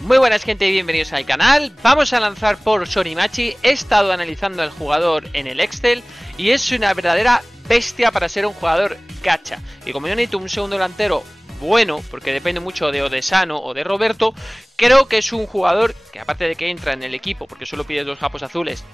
Muy buenas gente y bienvenidos al canal. Vamos a lanzar por Sorimachi He estado analizando al jugador en el Excel Y es una verdadera bestia para ser un jugador gacha. Y como yo necesito un segundo delantero bueno Porque depende mucho de Odesano o de Roberto Creo que es un jugador que aparte de que entra en el equipo Porque solo pide dos japos azules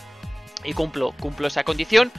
Y cumplo, cumplo esa condición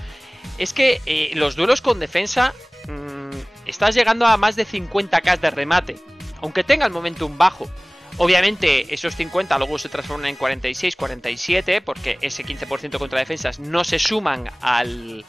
Es que eh, los duelos con defensa mmm, Estás llegando a más de 50k de remate. Aunque tenga el momentum bajo Obviamente esos 50 luego se transforman en 46, 47, porque ese 15% contra defensas no se suman al,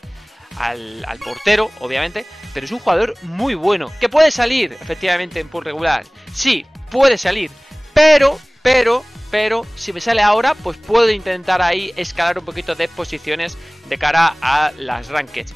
al, portero, obviamente, pero es un jugador muy bueno, que puede salir efectivamente en pool regular. Sí, puede salir, pero, pero, pero, si me sale ahora, pues puedo intentar ahí escalar un poquito de posiciones de cara a las rankeds.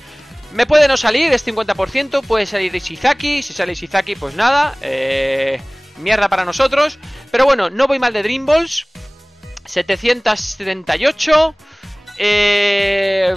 Me puede no salir, es 50%, puede salir Ishizaki, si sale Ishizaki, pues nada, eh mierda para nosotros. Pero bueno, no voy mal de Dream Balls. 778. Eh...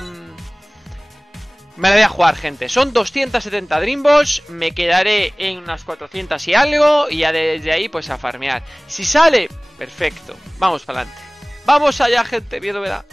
Me la voy a jugar, gente. Son 270 Dream Balls. Me quedaré en unas 400 y algo. Y ya desde ahí, pues a farmear. Si sale, perfecto. Vamos para adelante. Vamos allá, gente. Miedo me da.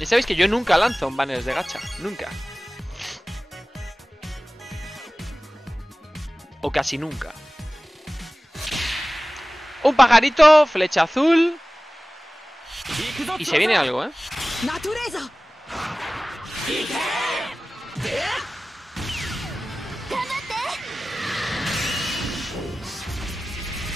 Ya sabéis que yo nunca lanzo un banner de gacha. Nunca. O casi nunca. Un pajarito, flecha azul. Y se viene algo, ¿eh?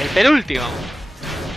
El penúltimo.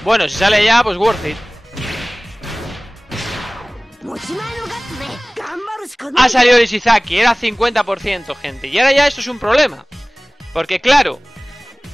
Bueno, si sale ya, pues worth it. Ha salido el Ishizaki, era 50%, gente. Y ahora ya esto es un problema. Porque claro,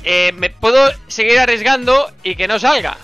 eh, me puedo seguir arriesgando y que no salga.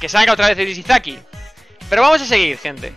Que salga otra vez el Ishizaki. Pero vamos a seguir, gente.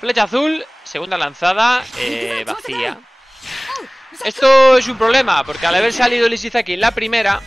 Flecha azul, segunda lanzada, eh, vacía. Esto es un problema, porque al haber salido el Ishizaki en la primera,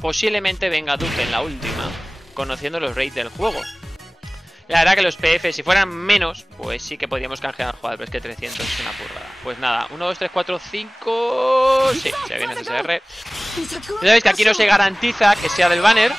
posiblemente venga Duke en la última, conociendo los rates del juego. La verdad que los PF, si fueran menos, pues sí que podríamos canjear jugar, pero es que 300 es una burrada. Pues nada, 1, 2, 3, 4, 5... Sí, se viene CSR. Ya sabéis que aquí no se garantiza que sea del banner.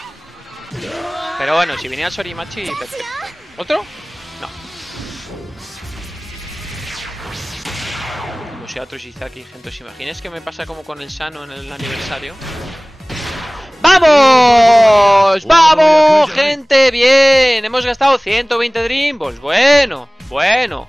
Pero bueno, si viniera Sorimachi, perfecto. ¿Otro? Sea otro Shizaki, gente. ¿Os imagináis que me pasa como con el Sano en el aniversario? ¡Vamos! ¡Vamos, gente! ¡Bien! Hemos gastado 120 Dream Balls. Bueno, bueno.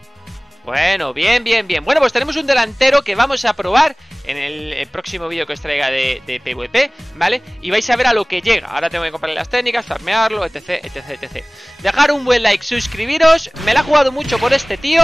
Bueno, bien, bien, bien. Bueno, pues tenemos un delantero que vamos a probar en el, el próximo vídeo que os traiga de, de, PvP, ¿vale? Y vais a ver a lo que llega. Ahora tengo que comprarle las técnicas, farmearlo, etc, etc, etc. Dejar un buen like, suscribiros. Me la he jugado mucho por este tío.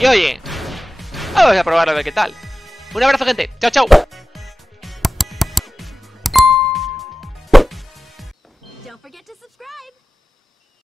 Y oye, Ah, vamos a probarlo a ver qué tal. Un abrazo, gente. Chao, chao.